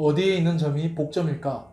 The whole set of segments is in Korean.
어디에 있는 점이 복점일까?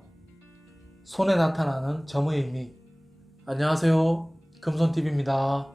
손에 나타나는 점의 의미. 안녕하세요. 금손TV입니다.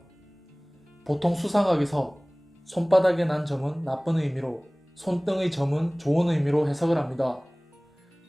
보통 수상학에서 손바닥에 난 점은 나쁜 의미로, 손등의 점은 좋은 의미로 해석을 합니다.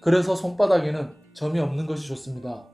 그래서 손바닥에는 점이 없는 것이 좋습니다.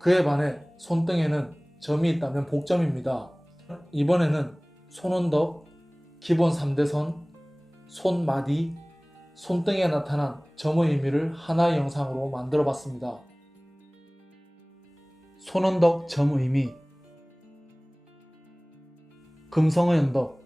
그에 반해 손등에는 점이 있다면 복점입니다. 이번에는 손언덕, 기본 3대선, 손마디, 손등에 나타난 점의 의미를 하나의 영상으로 만들어 봤습니다. 손언덕 점 의미 금성의 언덕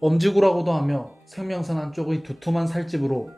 엄지구라고도 하며 생명선 안쪽의 두툼한 살집으로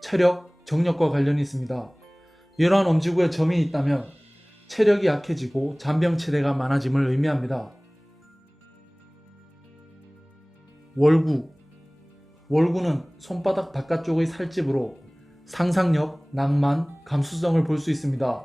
체력, 정력과 관련이 있습니다. 이러한 엄지구에 점이 있다면 체력이 약해지고 잔병치레가 많아짐을 의미합니다. 월구 월구는 손바닥 바깥쪽의 살집으로 상상력, 낭만, 감수성을 볼 수 있습니다.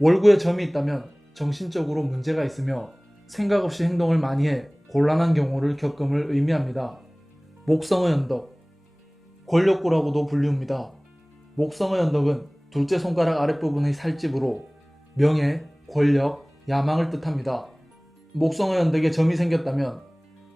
월구에 점이 있다면 정신적으로 문제가 있으며 생각 없이 행동을 많이 해 곤란한 경우를 겪음을 의미합니다. 목성의 언덕 권력구라고도 불리웁니다. 목성의 언덕은 둘째 손가락 아랫부분의 살집으로 명예, 권력, 야망을 뜻합니다. 목성의 언덕에 점이 생겼다면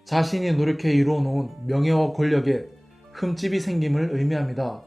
자신이 노력해 이루어 놓은 명예와 권력에 흠집이 생김을 의미합니다.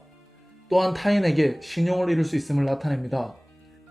또한 타인에게 신용을 잃을 수 있음을 나타냅니다.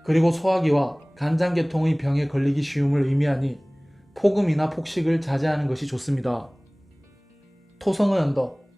그리고 소화기와 간장계통의 병에 걸리기 쉬움을 의미하니 폭음이나 폭식을 자제하는 것이 좋습니다. 토성의 언덕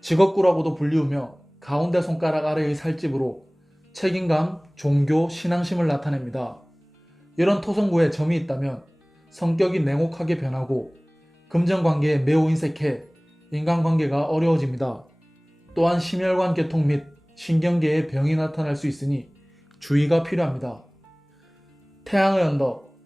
직업구라고도 불리우며 가운데 손가락 아래의 살집으로 책임감, 종교, 신앙심을 나타냅니다. 이런 토성구에 점이 있다면 성격이 냉혹하게 변하고 금전관계에 매우 인색해 인간관계가 어려워집니다. 또한 심혈관 계통 및 신경계에 병이 나타날 수 있으니 주의가 필요합니다. 태양의 언덕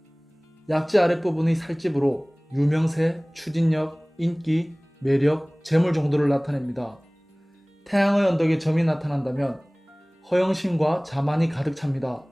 약지 아랫부분의 살집으로 유명세, 추진력, 인기, 매력, 재물 정도를 나타냅니다. 태양의 언덕에 점이 나타난다면 허영심과 자만이 가득 찹니다.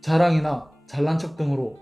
자랑이나 잘난 척 등으로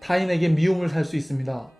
타인에게 미움을 살 수 있습니다.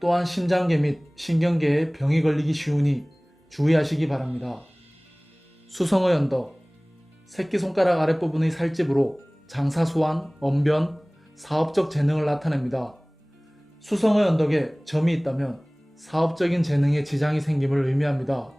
또한 심장계 및 신경계에 병이 걸리기 쉬우니 주의하시기 바랍니다. 수성의 언덕 새끼손가락 아랫부분의 살집으로 장사 소환, 언변, 사업적 재능을 나타냅니다. 수성의 언덕에 점이 있다면 사업적인 재능에 지장이 생김을 의미합니다.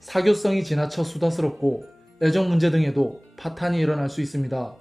사교성이 지나쳐 수다스럽고 애정 문제 등에도 파탄이 일어날 수 있습니다.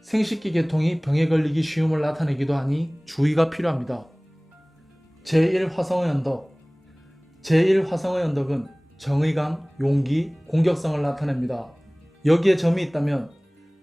생식기 계통이 병에 걸리기 쉬움을 나타내기도 하니 주의가 필요합니다. 제1화성의 언덕 제1화성의 언덕은 정의감, 용기, 공격성을 나타냅니다. 여기에 점이 있다면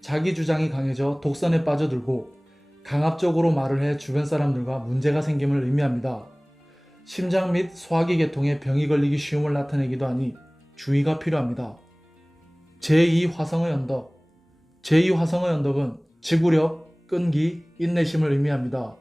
자기 주장이 강해져 독선에 빠져들고 강압적으로 말을 해 주변 사람들과 문제가 생김을 의미합니다. 심장 및 소화기 계통에 병이 걸리기 쉬움을 나타내기도 하니 주의가 필요합니다. 제2화성의 언덕 제2화성의 언덕은 지구력, 끈기, 인내심을 의미합니다.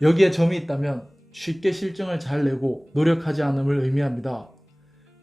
여기에 점이 있다면 쉽게 실증을 잘 내고 노력하지 않음을 의미합니다.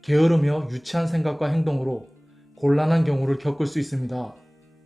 게으르며 유치한 생각과 행동으로 곤란한 경우를 겪을 수 있습니다.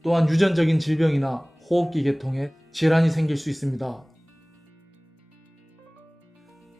또한 유전적인 질병이나 호흡기 계통에 질환이 생길 수 있습니다.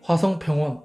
화성평원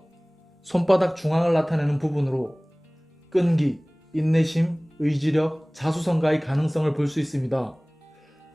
손바닥 중앙을 나타내는 부분으로 끈기, 인내심, 의지력, 자수성가의 가능성을 볼 수 있습니다.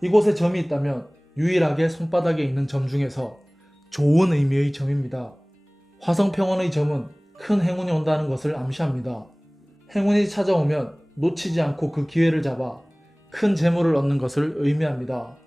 이곳에 점이 있다면 유일하게 손바닥에 있는 점 중에서 좋은 의미의 점입니다. 화성평원의 점은 큰 행운이 온다는 것을 암시합니다. 행운이 찾아오면 놓치지 않고 그 기회를 잡아 큰 재물을 얻는 것을 의미합니다.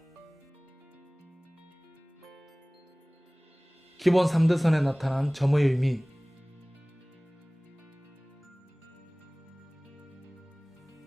기본 3대선에 나타난 점의 의미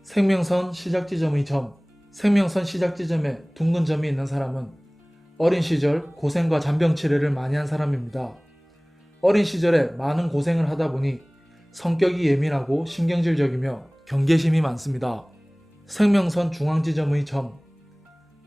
생명선 시작 지점의 점 생명선 시작 지점에 둥근 점이 있는 사람은 어린 시절 고생과 잔병 치레를 많이 한 사람입니다. 어린 시절에 많은 고생을 하다 보니 성격이 예민하고 신경질적이며 경계심이 많습니다. 생명선 중앙 지점의 점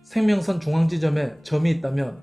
생명선 중앙 지점에 점이 있다면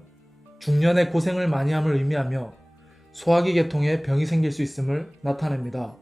중년에 고생을 많이 함을 의미하며 소화기 계통에 병이 생길 수 있음을 나타냅니다.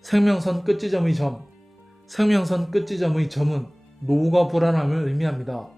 생명선 끝 지점의 점 생명선 끝 지점의 점은 노후가 불안함을 의미합니다.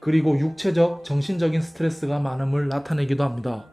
그리고 육체적, 정신적인 스트레스가 많음을 나타내기도 합니다.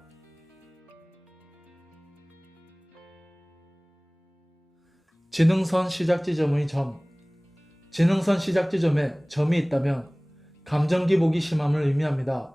지능선 시작 지점의 점 지능선 시작 지점에 점이 있다면 감정 기복이 심함을 의미합니다.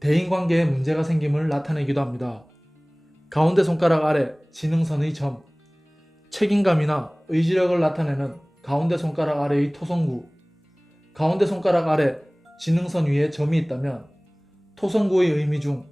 대인관계에 문제가 생김을 나타내기도 합니다. 가운데 손가락 아래 지능선의 점 책임감이나 의지력을 나타내는 가운데 손가락 아래의 토성구 가운데 손가락 아래 지능선 위에 점이 있다면 토성구의 의미 중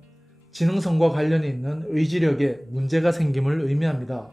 지능선과 관련이 있는 의지력에 문제가 생김을 의미합니다.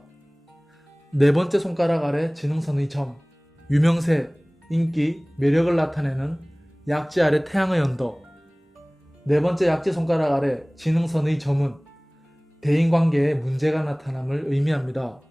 네 번째 손가락 아래 지능선의 점 유명세, 인기, 매력을 나타내는 약지 아래 태양의 언덕 네 번째 약지 손가락 아래 지능선의 점은 대인관계에 문제가 나타남을 의미합니다.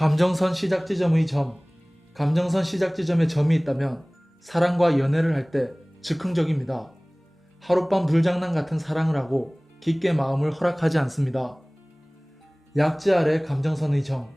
감정선 시작 지점의 점 감정선 시작 지점에 점이 있다면 사랑과 연애를 할 때 즉흥적입니다. 하룻밤 불장난 같은 사랑을 하고 깊게 마음을 허락하지 않습니다. 약지 아래 감정선의 점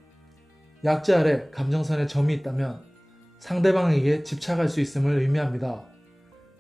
약지 아래 감정선에 점이 있다면 상대방에게 집착할 수 있음을 의미합니다.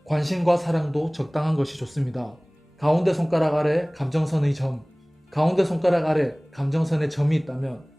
관심과 사랑도 적당한 것이 좋습니다. 가운데 손가락 아래 감정선의 점 가운데 손가락 아래 감정선에 점이 있다면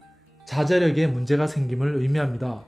자제력에 문제가 생김을 의미합니다.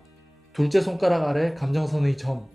둘째 손가락 아래 감정선의 점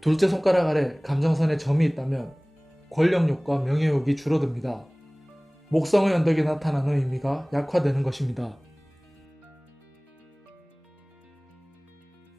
둘째 손가락 아래 감정선에 점이 있다면 권력욕과 명예욕이 줄어듭니다. 목성의 언덕에 나타나는 의미가 약화되는 것입니다.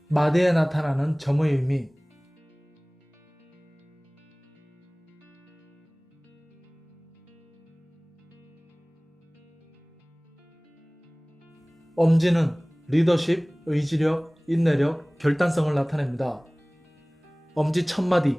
마디에 나타나는 점의 의미 엄지는 리더십, 의지력, 인내력, 결단성을 나타냅니다. 엄지 첫마디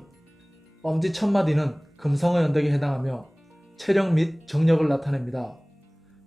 엄지 첫마디는 금성의 연덕에 해당하며 체력 및 정력을 나타냅니다.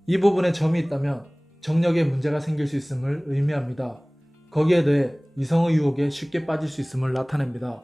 이 부분에 점이 있다면 정력에 문제가 생길 수 있음을 의미합니다. 거기에 더해 이성의 유혹에 쉽게 빠질 수 있음을 나타냅니다.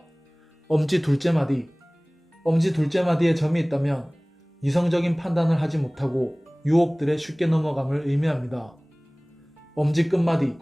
엄지 둘째 마디 엄지 둘째 마디에 점이 있다면 이성적인 판단을 하지 못하고 유혹들에 쉽게 넘어감을 의미합니다. 엄지 끝마디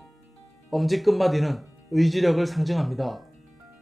엄지 끝마디는 의지력을 상징합니다.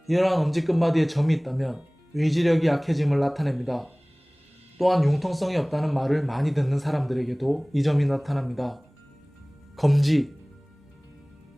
이러한 엄지 끝마디에 점이 있다면 의지력이 약해짐을 나타냅니다. 또한 융통성이 없다는 말을 많이 듣는 사람들에게도 이 점이 나타납니다. 검지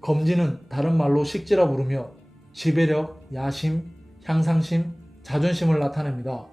검지는 다른 말로 식지라 부르며 지배력, 야심, 향상심, 자존심을 나타냅니다.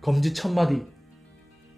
검지 첫마디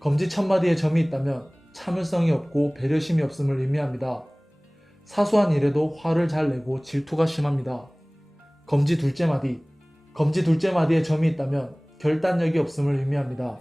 검지 첫마디에 점이 있다면 참을성이 없고 배려심이 없음을 의미합니다. 사소한 일에도 화를 잘 내고 질투가 심합니다. 검지 둘째 마디 검지 둘째 마디에 점이 있다면 결단력이 없음을 의미합니다.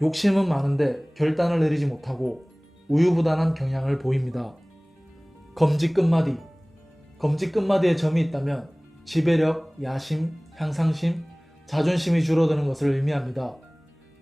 욕심은 많은데 결단을 내리지 못하고 우유부단한 경향을 보입니다. 검지 끝마디 검지 끝마디에 점이 있다면 지배력, 야심, 향상심, 자존심이 줄어드는 것을 의미합니다.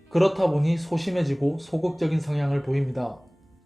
그렇다 보니 소심해지고 소극적인 성향을 보입니다.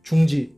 중지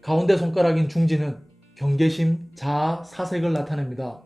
가운데 손가락인 중지는 경계심, 자아, 사색을 나타냅니다.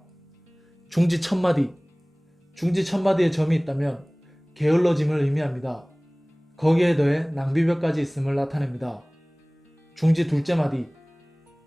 중지 첫마디 중지 첫마디에 점이 있다면 게을러짐을 의미합니다. 거기에 더해 낭비벽까지 있음을 나타냅니다. 중지 둘째 마디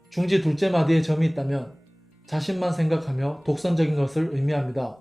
중지 둘째 마디에 점이 있다면 자신만 생각하며 독선적인 것을 의미합니다.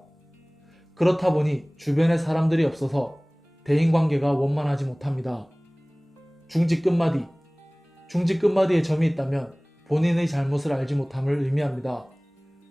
그렇다 보니 주변에 사람들이 없어서 대인관계가 원만하지 못합니다. 중지 끝마디 중지 끝마디에 점이 있다면 본인의 잘못을 알지 못함을 의미합니다.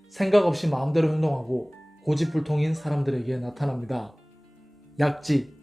생각 없이 마음대로 행동하고 고집불통인 사람들에게 나타납니다. 약지,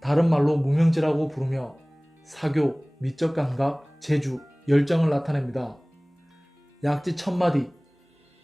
다른 말로 무명지라고 부르며 사교, 미적 감각, 재주, 열정을 나타냅니다. 약지 첫마디,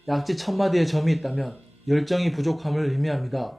약지 첫마디에 점이 있다면 열정이 부족함을 의미합니다.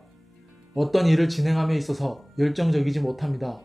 어떤 일을 진행함에 있어서 열정적이지 못합니다.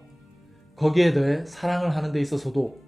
거기에 더해 사랑을 하는 데 있어서도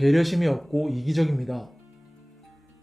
배려심이 없고 이기적입니다.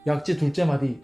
약지 둘째 마디,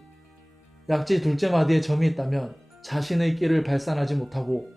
약지 둘째 마디에 점이 있다면 자신의 끼를 발산하지 못하고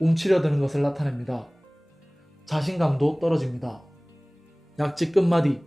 움츠려드는 것을 나타냅니다. 자신감도 떨어집니다. 약지 끝마디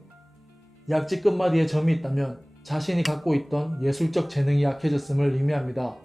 약지 끝마디에 점이 있다면 자신이 갖고 있던 예술적 재능이 약해졌음을 의미합니다.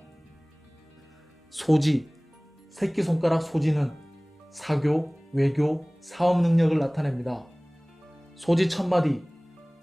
소지 새끼손가락 소지는 사교, 외교, 사업 능력을 나타냅니다. 소지 첫마디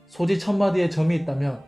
소지 첫마디에 점이 있다면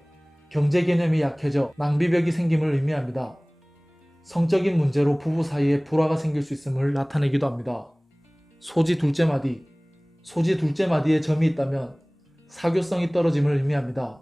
경제 개념이 약해져 낭비벽이 생김을 의미합니다. 성적인 문제로 부부 사이에 불화가 생길 수 있음을 나타내기도 합니다. 소지 둘째 마디 소지 둘째 마디에 점이 있다면 사교성이 떨어짐을 의미합니다.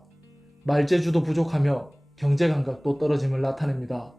말재주도 부족하며 경제 감각도 떨어짐을 나타냅니다.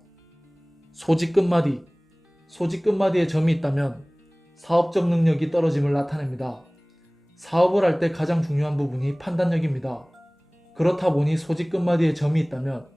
소지 끝마디. 소지 끝마디에 점이 있다면 사업적 능력이 떨어짐을 나타냅니다. 사업을 할 때 가장 중요한 부분이 판단력입니다. 그렇다 보니 소지 끝마디에 점이 있다면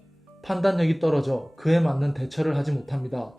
판단력이 떨어져 그에 맞는 대처를 하지 못합니다.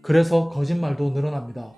그래서 거짓말도 늘어납니다.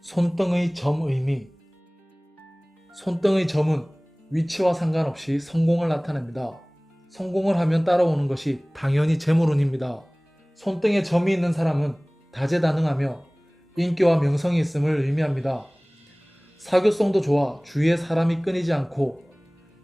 손등의 점 의미 손등의 점은 위치와 상관없이 성공을 나타냅니다. 성공을 하면 따라오는 것이 당연히 재물운입니다. 손등에 점이 있는 사람은 다재다능하며 인기와 명성이 있음을 의미합니다. 사교성도 좋아 주위에 사람이 끊이지 않고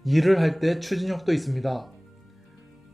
일을 할 때 추진력도 있습니다.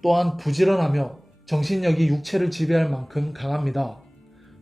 또한 부지런하며 정신력이 육체를 지배할 만큼 강합니다.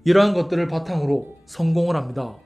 이러한 것들을 바탕으로 성공을 합니다.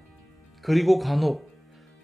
그리고 간혹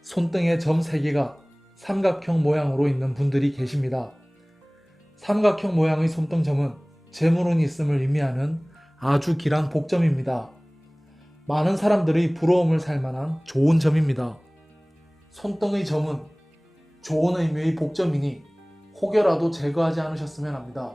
손등에 점 3개가 삼각형 모양으로 있는 분들이 계십니다. 삼각형 모양의 손등점은 재물운이 있음을 의미하는 아주 길한 복점입니다. 많은 사람들이 부러움을 살 만한 좋은 점입니다. 손등의 점은 좋은 의미의 복점이니 혹여라도 제거하지 않으셨으면 합니다.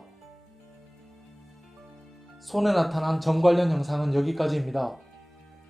손에 나타난 점 관련 영상은 여기까지입니다.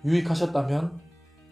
유익하셨다면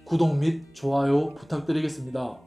구독 및 좋아요 부탁드리겠습니다.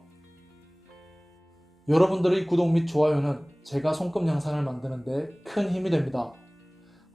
여러분들의 구독 및 좋아요는 제가 손금 영상을 만드는데 큰 힘이 됩니다.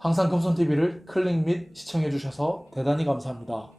항상 금손TV를 클릭 및 시청해주셔서 대단히 감사합니다.